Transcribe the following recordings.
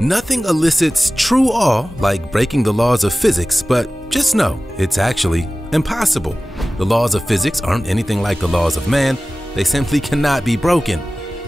Nothing elicits true awe like breaking the laws of physics, but just know it's actually impossible. The laws of physics aren't anything like the laws of man, they simply cannot be broken.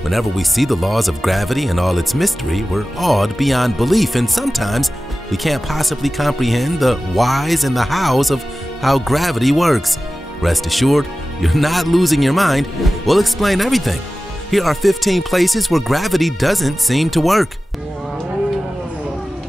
Whenever we see the laws of gravity and all its mystery, we're awed beyond belief, and sometimes we can't possibly comprehend the whys and the hows of how gravity works. Rest assured, you're not losing your mind. We'll explain everything. Here are 15 places where gravity doesn't seem to work.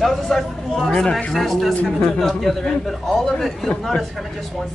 That was aside from pull off some excess dust kind of turned off the other end, but all of it you'll notice kind of just one.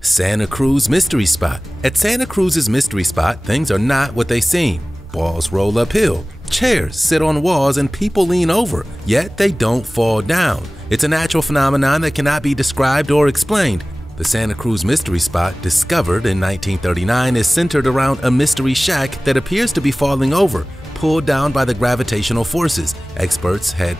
Santa Cruz Mystery Spot. At Santa Cruz's Mystery Spot, things are not what they seem. Balls roll uphill, chairs sit on walls, and people lean over, yet they don't fall down. It's a natural phenomenon that cannot be described or explained. The Santa Cruz Mystery Spot, discovered in 1939, is centered around a mystery shack that appears to be falling over, pulled down by the gravitational forces. Experts had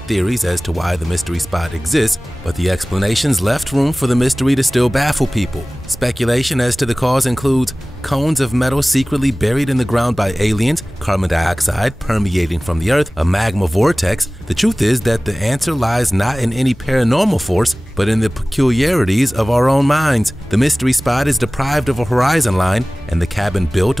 theories as to why the mystery spot exists, but the explanations left room for the mystery to still baffle people. Speculation as to the cause includes cones of metal secretly buried in the ground by aliens, carbon dioxide permeating from the earth, a magma vortex. The truth is that the answer lies not in any paranormal force, but in the peculiarities of our own minds. The mystery spot is deprived of a horizon line, and the cabin built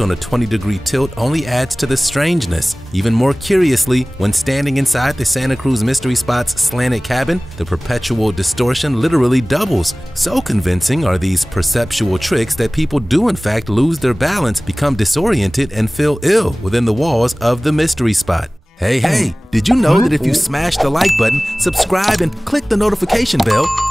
on a 20 degree tilt only adds to the strangeness. Even more curiously, when standing inside the Santa Cruz Mystery Spot's slanted cabin, the perpetual distortion literally doubles. So convincing are these perceptual tricks that people do in fact lose their balance, become disoriented, and feel ill within the walls of the mystery spot. Hey, hey, did you know that if you smash the like button, subscribe, and click the notification bell,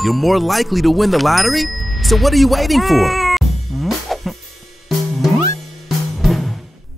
you're more likely to win the lottery? So what are you waiting for?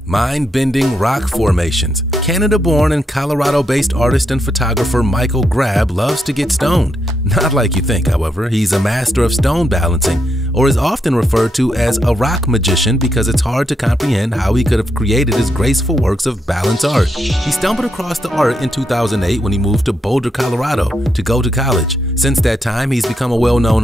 Mind-bending rock formations. Canada-born and Colorado-based artist and photographer Michael Grab loves to get stoned. Not like you think, however. He's a master of stone balancing, or is often referred to as a rock magician because it's hard to comprehend how he could have created his graceful works of balance art. He stumbled across the art in 2008 when he moved to Boulder, Colorado to go to college. Since that time, he's become a well-known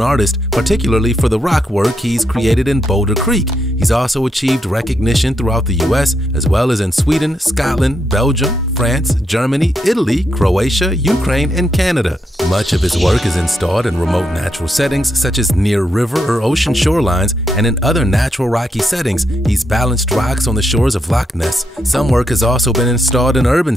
artist, particularly for the rock work he's created in Boulder Creek. He's also achieved recognition throughout the US, as well as in Sweden, Scotland, Belgium, France, Germany, Italy, Croatia, Ukraine, and Canada. Much of his work is installed in remote natural settings, such as near river or ocean shorelines, and in other natural rocky settings. He's balanced rocks on the shores of Loch Ness. Some work has also been installed in urban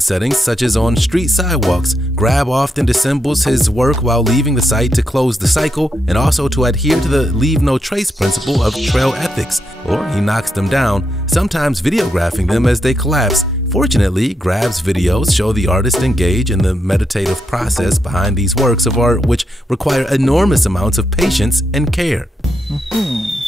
settings, such as on street sidewalks. Grab often dissembles his work while leaving the site to close the cycle and also to adhere to the leave no trace principle of trail ethics, or he knocks them down, sometimes videographing them as they collapse. Fortunately, Grab's videos show the artist engage in the meditative process behind these works of art which require enormous amounts of patience and care. Mm-hmm.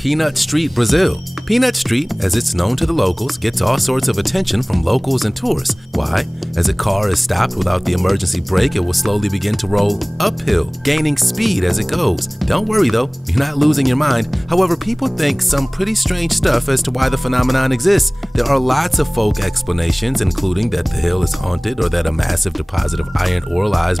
Peanut Street, Brazil. Peanut Street, as it's known to the locals, gets all sorts of attention from locals and tourists. Why? As a car is stopped without the emergency brake, it will slowly begin to roll uphill, gaining speed as it goes. Don't worry though, you're not losing your mind. However, people think some pretty strange stuff as to why the phenomenon exists. There are lots of folk explanations, including that the hill is haunted or that a massive deposit of iron ore lies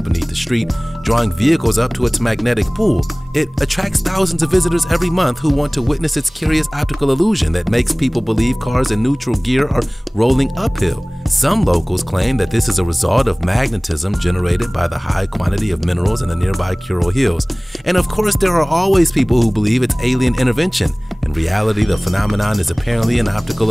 beneath the street, drawing vehicles up to its magnetic pool. It attracts thousands of visitors every month who want to witness its curious optical illusion that makes people believe cars in neutral gear are rolling uphill. Some locals claim that this is a result of magnetism generated by the high quantity of minerals in the nearby Curro Hills. And of course, there are always people who believe it's alien intervention. In reality, the phenomenon is apparently an optical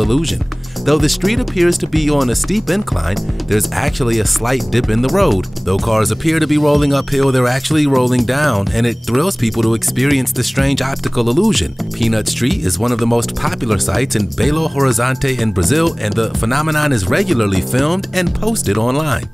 illusion. Though the street appears to be on a steep incline, there's actually a slight dip in the road. Though cars appear to be rolling uphill, they're actually rolling down, and it thrills people to experience the strange optical illusion. Peanut Street is one of the most popular sites in Belo Horizonte in Brazil, and the phenomenon is regularly filmed and posted online.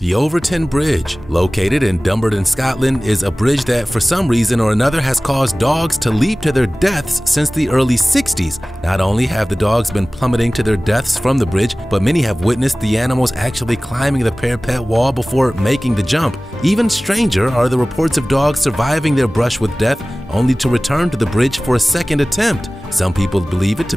The Overtoun Bridge, located in Dumbarton, Scotland, is a bridge that for some reason or another has caused dogs to leap to their deaths since the early 60s. Not only have the dogs been plummeting to their deaths from the bridge, but many have witnessed the animals actually climbing the parapet wall before making the jump. Even stranger are the reports of dogs surviving their brush with death only to return to the bridge for a second attempt. Some people believe it to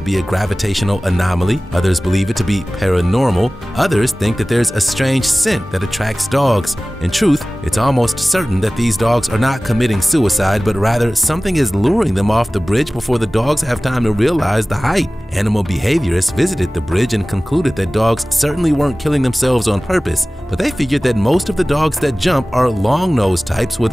be a gravitational anomaly, others believe it to be paranormal, others think that there's a strange scent that attracts dogs. In truth, it's almost certain that these dogs are not committing suicide, but rather something is luring them off the bridge before the dogs have time to realize the height. Animal behaviorists visited the bridge and concluded that dogs certainly weren't killing themselves on purpose, but they figured that most of the dogs that jump are long-nosed types with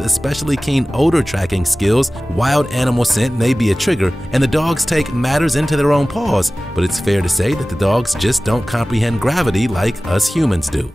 especially keen odor tracking skills, wild animal scent may be a trigger, and the dogs take matters into their own paws, but it's fair to say that the dogs just don't comprehend gravity like us humans do.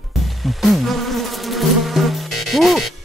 Mm-hmm. Ooh.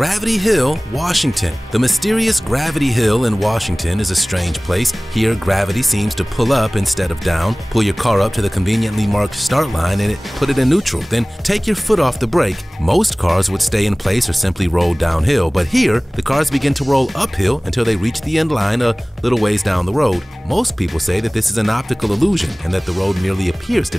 Gravity Hill, Washington. The mysterious Gravity Hill in Washington is a strange place. Here, gravity seems to pull up instead of down. Pull your car up to the conveniently marked start line and it put it in neutral. Then take your foot off the brake. Most cars would stay in place or simply roll downhill, but here, the cars begin to roll uphill until they reach the end line a little ways down the road. Most people say that this is an optical illusion and that the road merely appears to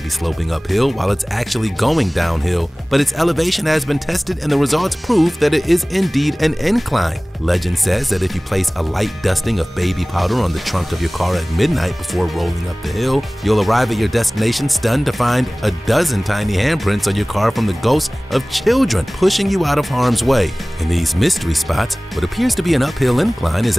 be sloping uphill while it's actually going downhill, but its elevation has been tested and the results prove that it is indeed an incline. Legend says that if you place a light dusting of baby powder on the trunk of your car at midnight before rolling up the hill, you'll arrive at your destination stunned to find a dozen tiny handprints on your car from the ghosts of children pushing you out of harm's way. In these mystery spots, what appears to be an uphill incline is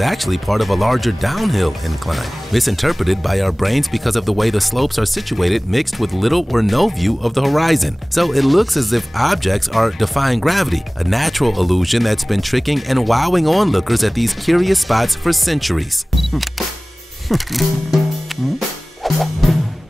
actually part of a larger downhill incline, misinterpreted by our brains because of the way the slopes are situated mixed with little or no view of the horizon. So it looks as if objects are defying gravity, a natural illusion that's been tricking and wowing onlookers at these curious spots for centuries.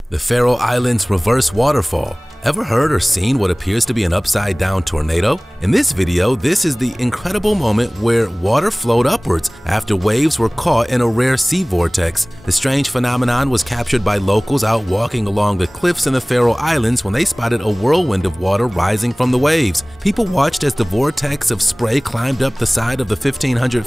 the Faroe Islands Reverse Waterfall Ever heard or seen what appears to be an upside down tornado? In this video, this is the incredible moment where water flowed upwards after waves were caught in a rare sea vortex. The strange phenomenon was captured by locals out walking along the cliffs in the Faroe Islands when they spotted a whirlwind of water rising from the waves. People watched as the vortex of spray climbed up the side of the 1500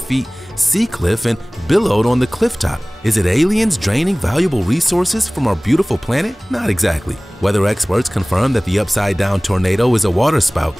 feet sea cliff and billowed on the cliff top. Is it aliens draining valuable resources from our beautiful planet? Not exactly. Weather experts confirm that the upside down tornado is a waterspout,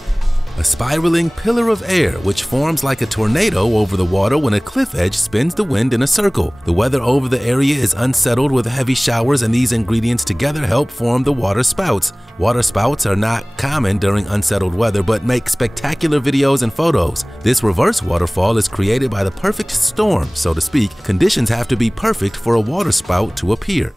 a spiraling pillar of air which forms like a tornado over the water when a cliff edge spins the wind in a circle. The weather over the area is unsettled with heavy showers and these ingredients together help form the water spouts. Water spouts are not common during unsettled weather but make spectacular videos and photos. This reverse waterfall is created by the perfect storm, so to speak. Conditions have to be perfect for a water spout to appear.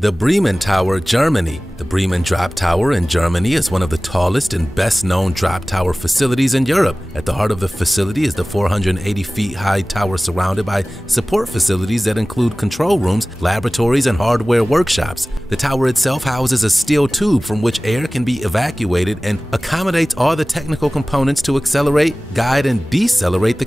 The Bremen Tower, Germany. The Bremen Drop Tower in Germany is one of the tallest and best known drop tower facilities in Europe. At the heart of the facility is the 480 feet high tower surrounded by support facilities that include control rooms, laboratories, and hardware workshops. The tower itself houses a steel tube from which air can be evacuated and accommodates all the technical components to accelerate, guide, and decelerate the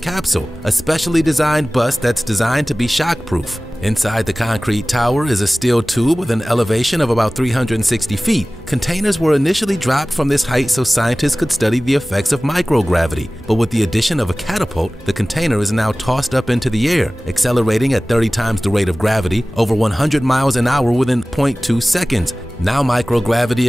capsule. A specially designed bus that's designed to be shockproof. Inside the concrete tower is a steel tube with an elevation of about 360 feet. Containers were initially dropped from this height so scientists could study the effects of microgravity, but with the addition of a catapult, the container is now tossed up into the air, accelerating at 30 times the rate of gravity, over 100 miles an hour within 0.2 seconds. Now microgravity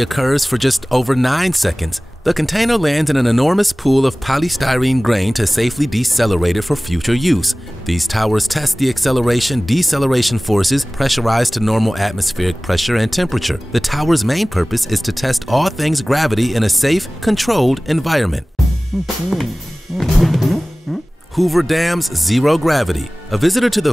occurs for just over 9 seconds, the container lands in an enormous pool of polystyrene grain to safely decelerate it for future use. These towers test the acceleration deceleration forces pressurized to normal atmospheric pressure and temperature. The tower's main purpose is to test all things gravity in a safe, controlled environment. Mm-hmm. Mm-hmm. Hoover Dam's Zero Gravity a visitor to the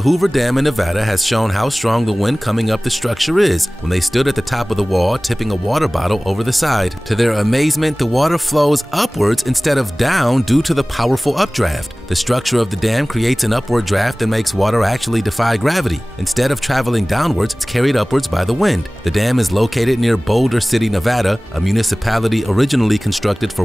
Hoover Dam in Nevada has shown how strong the wind coming up the structure is when they stood at the top of the wall tipping a water bottle over the side. To their amazement, the water flows upwards instead of down due to the powerful updraft. The structure of the dam creates an upward draft that makes water actually defy gravity. Instead of traveling downwards, it's carried upwards by the wind. The dam is located near Boulder City, Nevada, a municipality originally constructed for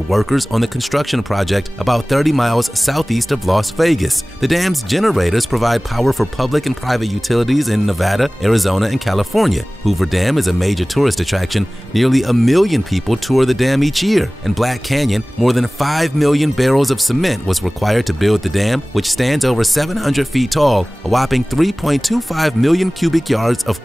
workers on the construction project about 30 miles southeast of Las Vegas. The dam's generators provide provide power for public and private utilities in Nevada, Arizona, and California. Hoover Dam is a major tourist attraction. Nearly a million people tour the dam each year. In Black Canyon, more than 5 million barrels of cement was required to build the dam, which stands over 700 feet tall. A whopping 3.25 million cubic yards of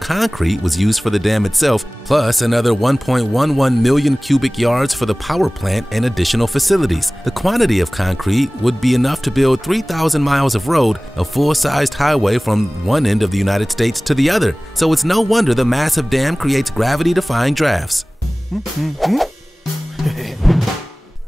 concrete was used for the dam itself, plus another 1.11 million cubic yards for the power plant and additional facilities. The quantity of concrete would be enough to build 3,000 miles of road, a full-sized highway from one end of the United States to the other. So it's no wonder the massive dam creates gravity-defying drafts.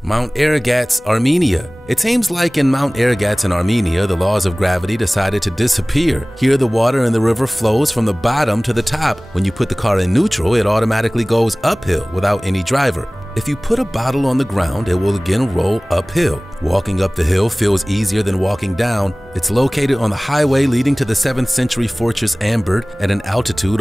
Mount Aragats, Armenia. It seems like in Mount Aragats in Armenia, the laws of gravity decided to disappear. Here, the water in the river flows from the bottom to the top. When you put the car in neutral, it automatically goes uphill without any driver. If you put a bottle on the ground, it will again roll uphill. Walking up the hill feels easier than walking down. It's located on the highway leading to the 7th century fortress Amberd at an altitude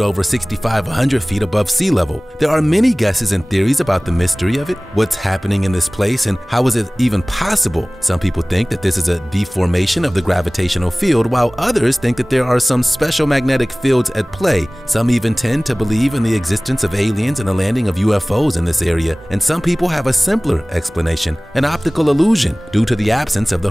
over 6,500 feet above sea level. There are many guesses and theories about the mystery of it, what's happening in this place, and how is it even possible. Some people think that this is a deformation of the gravitational field, while others think that there are some special magnetic fields at play. Some even tend to believe in the existence of aliens and the landing of UFOs in this area, and some people have a simpler explanation, an optical illusion due to the absence of the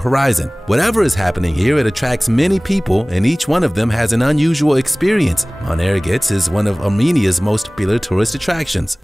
horizon. Whatever is happening here, it attracts many people and each one of them has an unusual experience. Mount Aragats is one of Armenia's most popular tourist attractions.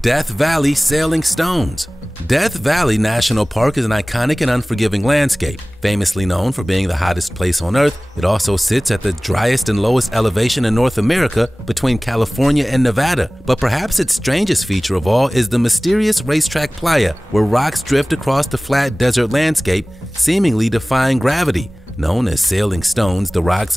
Death Valley Sailing Stones Death Valley National Park is an iconic and unforgiving landscape. Famously known for being the hottest place on Earth, it also sits at the driest and lowest elevation in North America between California and Nevada. But perhaps its strangest feature of all is the mysterious racetrack playa, where rocks drift across the flat desert landscape, seemingly defying gravity. Known as sailing stones, the rocks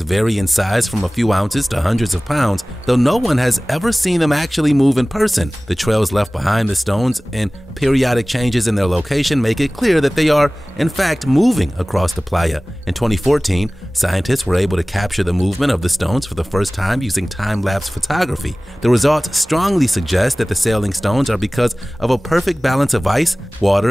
vary in size from a few ounces to hundreds of pounds, though no one has ever seen them actually move in person. The trails left behind the stones and periodic changes in their location make it clear that they are, in fact, moving across the playa. In 2014, scientists were able to capture the movement of the stones for the first time using time-lapse photography. The results strongly suggest that the sailing stones are because of a perfect balance of ice, water,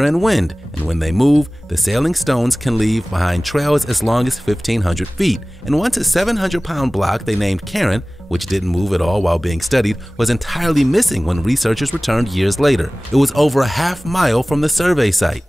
and wind, and when they move, the sailing stones can leave behind trails as long as 1,500 feet. And once a 700-pound block they named Karen which didn't move at all while being studied, was entirely missing when researchers returned years later. It was over a half mile from the survey site.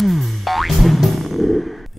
Hmm.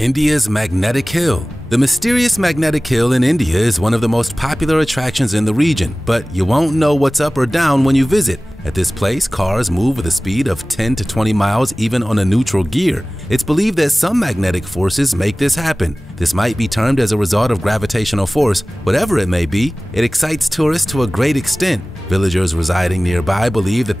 India's Magnetic Hill the mysterious Magnetic Hill in India is one of the most popular attractions in the region, but you won't know what's up or down when you visit. At this place, cars move with a speed of 10 to 20 miles even on a neutral gear. It's believed that some magnetic forces make this happen. This might be termed as a result of gravitational force. Whatever it may be, it excites tourists to a great extent. Villagers residing nearby believe that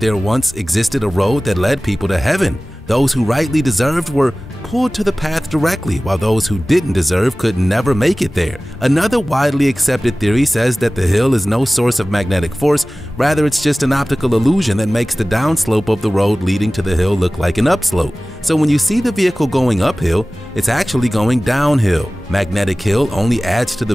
there once existed a road that led people to heaven. Those who rightly deserved were pulled to the path directly, while those who didn't deserve could never make it there. Another widely accepted theory says that the hill is no source of magnetic force, rather it's just an optical illusion that makes the downslope of the road leading to the hill look like an upslope. So when you see the vehicle going uphill, it's actually going downhill. Magnetic Hill only adds to the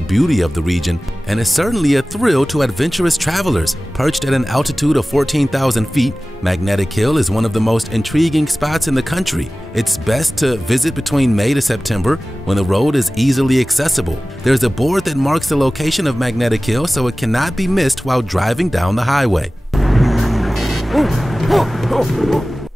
beauty of the region and is certainly a thrill to adventurous travelers. Perched at an altitude of 14,000 feet, Magnetic Hill is one of the most intriguing spots in the country. It's best to visit between May to September when the road is easily accessible. There's a board that marks the location of Magnetic Hill so it cannot be missed while driving down the highway.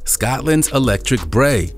Scotland's Electric Brae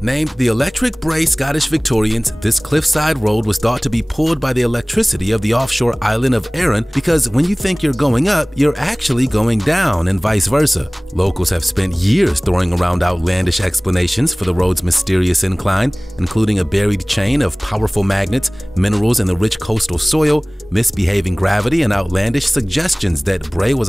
Named the Electric Brae Scottish Victorians, this cliffside road was thought to be pulled by the electricity of the offshore island of Arran because when you think you're going up, you're actually going down and vice versa. Locals have spent years throwing around outlandish explanations for the road's mysterious incline, including a buried chain of powerful magnets, minerals in the rich coastal soil, misbehaving gravity, and outlandish suggestions that Brae was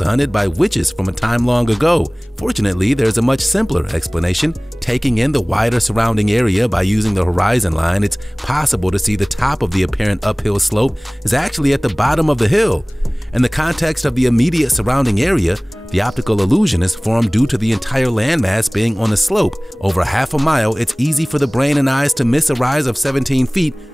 hunted by witches from a time long ago. Fortunately, there's a much simpler explanation. Taking in the wider surrounding area by using the horizon line, it's possible to see the top of the apparent uphill slope is actually at the bottom of the hill. In the context of the immediate surrounding area, the optical illusion is formed due to the entire landmass being on a slope. Over half a mile, it's easy for the brain and eyes to miss a rise of 17 feet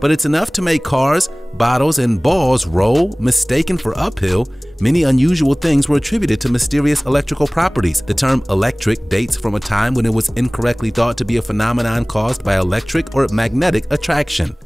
but it's enough to make cars, bottles, and balls roll, mistaken for uphill. Many unusual things were attributed to mysterious electrical properties. The term electric dates from a time when it was incorrectly thought to be a phenomenon caused by electric or magnetic attraction.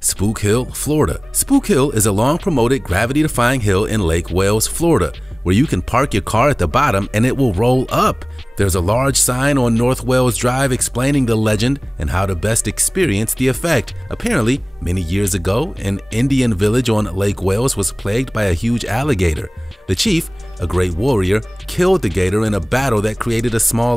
Spook Hill, Florida. Spook Hill is a long promoted gravity defying hill in Lake Wales, Florida, where you can park your car at the bottom and it will roll up. There's a large sign on North Wales Drive explaining the legend and how to best experience the effect. Apparently, many years ago, an Indian village on Lake Wales was plagued by a huge alligator. The chief, a great warrior, killed the gator in a battle that created a small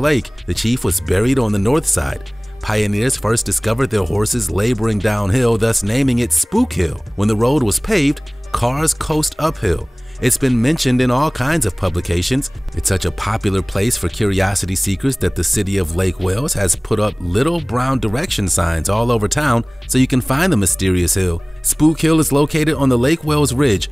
lake. The chief was buried on the north side. Pioneers first discovered their horses laboring downhill, thus naming it Spook Hill. When the road was paved, cars coast uphill. It's been mentioned in all kinds of publications. It's such a popular place for curiosity seekers that the city of Lake Wales has put up little brown direction signs all over town so you can find the mysterious hill. Spook Hill is located on the Lake Wales Ridge,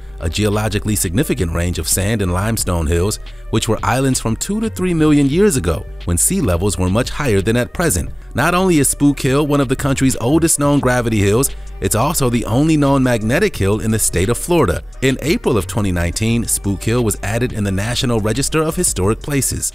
a geologically significant range of sand and limestone hills, which were islands from 2 to 3 million years ago when sea levels were much higher than at present. Not only is Spook Hill one of the country's oldest known gravity hills, it's also the only known magnetic hill in the state of Florida. In April of 2019, Spook Hill was added in the National Register of Historic Places.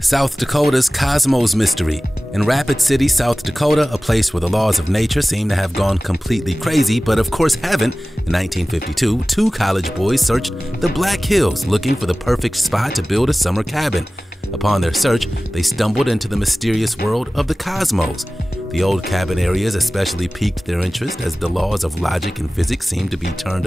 South Dakota's Cosmos Mystery. In Rapid City, South Dakota, a place where the laws of nature seem to have gone completely crazy, but of course haven't, in 1952, two college boys searched the Black Hills looking for the perfect spot to build a summer cabin. Upon their search, they stumbled into the mysterious world of the cosmos. The old cabin areas especially piqued their interest as the laws of logic and physics seemed to be turned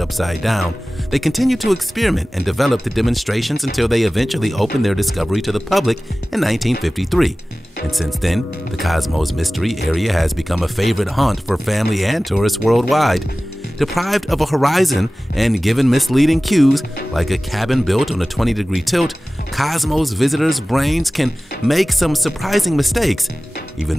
upside down. They continued to experiment and develop the demonstrations until they eventually opened their discovery to the public in 1953. And since then, the Cosmos Mystery area has become a favorite haunt for family and tourists worldwide deprived of a horizon and given misleading cues like a cabin built on a 20 degree tilt, Cosmos visitors' brains can make some surprising mistakes even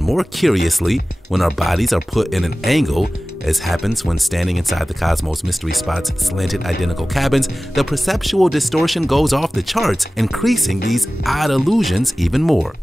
more curiously, when our bodies are put in an angle, as happens when standing inside the Cosmos Mystery Spot's slanted identical cabins, the perceptual distortion goes off the charts, increasing these odd illusions even more.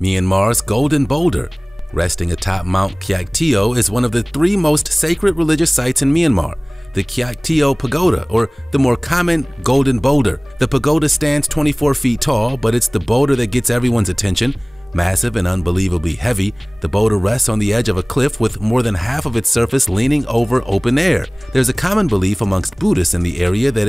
Myanmar's Golden Boulder Resting atop Mount Kyaiktiyo is one of the three most sacred religious sites in Myanmar the Kyaiktiyo Pagoda, or the more common Golden Boulder. The pagoda stands 24 feet tall, but it's the boulder that gets everyone's attention Massive and unbelievably heavy, the boulder rests on the edge of a cliff with more than half of its surface leaning over open air. There's a common belief amongst Buddhists in the area that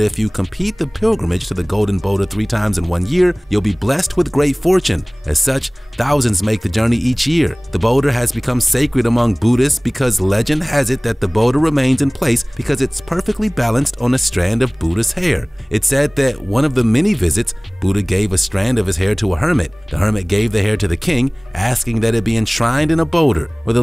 if you complete the pilgrimage to the Golden Boulder three times in one year, you'll be blessed with great fortune. As such, thousands make the journey each year. The boulder has become sacred among Buddhists because legend has it that the boulder remains in place because it's perfectly balanced on a strand of Buddha's hair. It's said that one of the many visits, Buddha gave a strand of his hair to a hermit. The hermit gave the hair to the king, asking that it be enshrined in a boulder. With a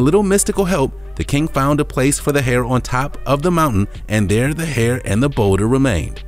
little mystical help, the king found a place for the hair on top of the mountain, and there the hair and the boulder remained.